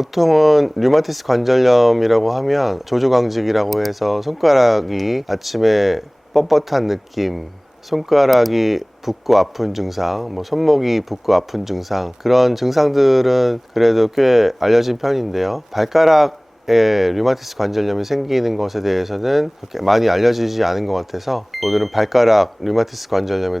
보통은 류마티스 관절염이라고 하면 조조강직이라고 해서 손가락이 아침에 뻣뻣한 느낌, 손가락이 붓고 아픈 증상, 뭐 손목이 붓고 아픈 증상 그런 증상들은 그래도 꽤 알려진 편인데요. 발가락 에 류마티스 관절염이 생기는 것에 대해서는 그렇게 많이 알려지지 않은 것 같아서 오늘은 발가락 류마티스 관절염에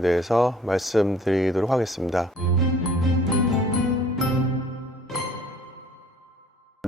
대해서 말씀드리도록 하겠습니다.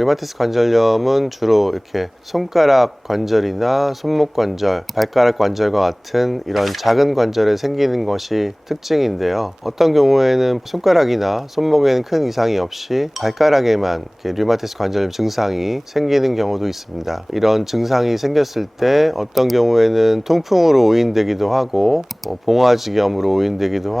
류마티스 관절염은 주로 이렇게 손가락 관절이나 손목 관절, 발가락 관절과 같은 이런 작은 관절에 생기는 것이 특징인데요. 어떤 경우에는 손가락이나 손목에는 큰 이상이 없이 발가락에만 류마티스 관절염 증상이 생기는 경우도 있습니다. 이런 증상이 생겼을 때 어떤 경우에는 통풍으로 오인되기도 하고 뭐 봉화지겸으로 오인되기도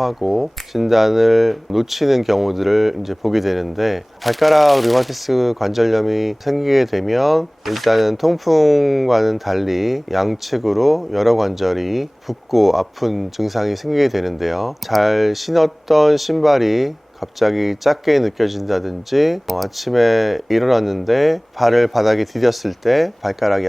하고 진단을 놓치는 경우들을 이제 보게 되는데 발가락 류마티스 관절 염이 생기게 되면 일단은 통풍과는 달리 양측으로 여러 관절이 붓고 아픈 증상이 생기게 되는데요. 잘 신었던 신발이 갑자기 작게 느껴진다든지 어, 아침에 일어났는데 발을 바닥에 디뎠을 때 발가락이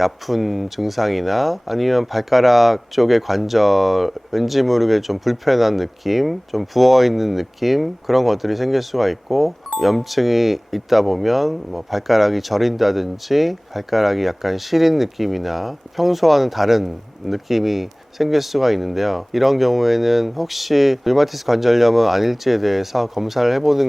아픈 증상이나 아니면 발가락 쪽의 관절 왠지 모르게 좀 불편한 느낌 좀 부어있는 느낌 그런 것들이 생길 수가 있고 염증이 있다 보면 뭐 발가락이 저린다든지 발가락이 약간 시린 느낌이나 평소와는 다른 느낌이 생길 수가 있는데요. 이런 경우에는 혹시 류마티스 관절염은 아닐지에 대해서 검사를 해보는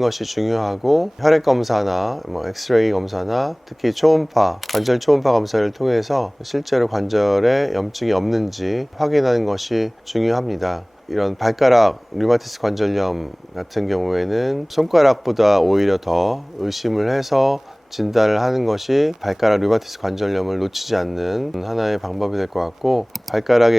것이 중요하고 혈액 검사나 뭐 엑스레이 검사나 특히 초음파 관절 초음파 검사를 통해서 실제로 관절에 염증이 없는지 확인하는 것이 중요합니다. 이런 발가락 류마티스 관절염 같은 경우에는 손가락보다 오히려 더 의심을 해서 진단을 하는 것이 발가락 류마티스 관절염을 놓치지 않는 하나의 방법이 될 것 같고 발가락에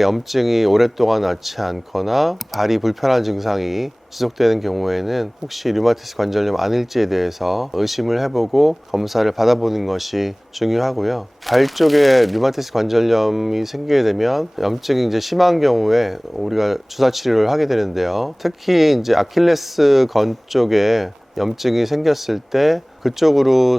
염증이 오랫동안 낫지 않거나 발이 불편한 증상이 지속되는 경우에는 혹시 류마티스 관절염 아닐지에 대해서 의심을 해보고 검사를 받아보는 것이 중요하고요. 발 쪽에 류마티스 관절염이 생기게 되면 염증이 이제 심한 경우에 우리가 주사 치료를 하게 되는데요. 특히 이제 아킬레스 건 쪽에 염증이 생겼을 때 그쪽으로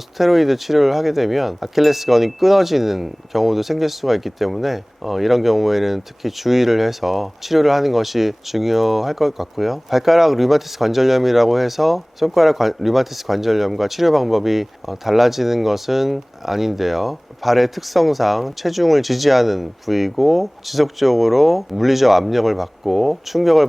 스테로이드 치료를 하게 되면 아킬레스건이 끊어지는 경우도 생길 수가 있기 때문에 어, 이런 경우에는 특히 주의를 해서 치료를 하는 것이 중요할 것 같고요. 발가락 류마티스 관절염이라고 해서 손가락 관- 류마티스 관절염과 치료 방법이 어, 달라지는 것은 아닌데요. 발의 특성상 체중을 지지하는 부위고 지속적으로 물리적 압력을 받고 충격을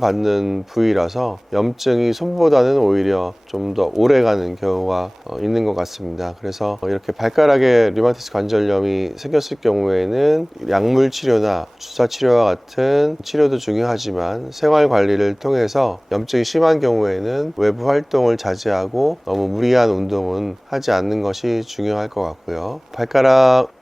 받는 부위라서 염증이 손보다는 오히려 좀 더 오래 가는 경우가 어, 있는 것 같습니다. 그래서 어, 이렇게 발가락에 류마티스 관절염이 생겼을 경우에는 약물 치료나 주사 치료와 같은 치료도 중요하지만 생활 관리를 통해서 염증이 심한 경우에는 외부 활동을 자제하고 너무 무리한 운동은 하지 않는 것이 중요할 것 같고요. 발가락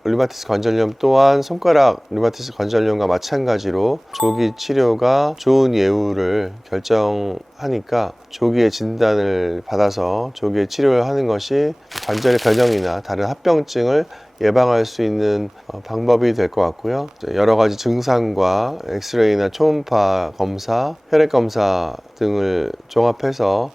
류마티스 관절염 또한 손가락 류마티스 관절염과 마찬가지로 조기 치료가 좋은 예후를 결정하니까 조기에 진단을 받아서 조기에 치료를 하는 것이 관절의 변형이나 다른 합병증을 예방할 수 있는 어, 방법이 될 것 같고요. 여러 가지 증상과 엑스레이나 초음파 검사, 혈액 검사 등을 종합해서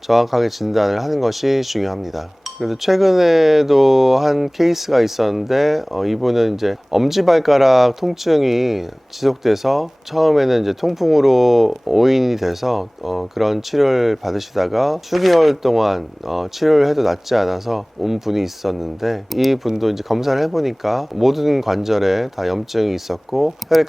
정확하게 진단을 하는 것이 중요합니다. 그래도 최근에도 한 케이스가 있었는데 어, 이분은 이제 엄지발가락 통증이 지속돼서 처음에는 이제 통풍으로 오인이 돼서 어, 그런 치료를 받으시다가 수개월 동안 어, 치료를 해도 낫지 않아서 온 분이 있었는데 이 분도 이제 검사를 해보니까 모든 관절에 다 염증이 있었고 혈액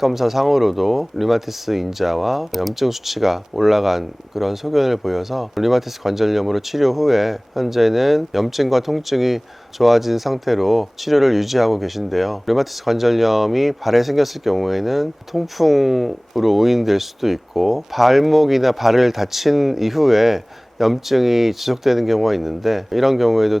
검사 상으로도 류마티스 인자와 염증 수치가 올라간 그런 소견을 보여서 류마티스 관절염으로 치료 후에 현재는 염 증과 통증이 좋아진 상태로 치료를 유지하고 계신데요. 류마티스 관절염이 발에 생겼을 경우에는 통풍으로 오인될 수도 있고 발목이나 발을 다친 이후에 염증이 지속되는 경우가 있는데 이런 경우에도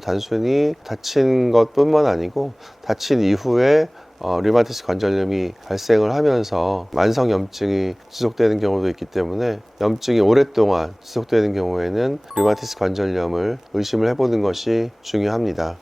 단순히 다친 것뿐만 아니고 다친 이후에 어, 류마티스 관절염이 발생을 하면서 만성 염증이 지속되는 경우도 있기 때문에 염증이 오랫동안 지속되는 경우에는 류마티스 관절염을 의심을 해보는 것이 중요합니다.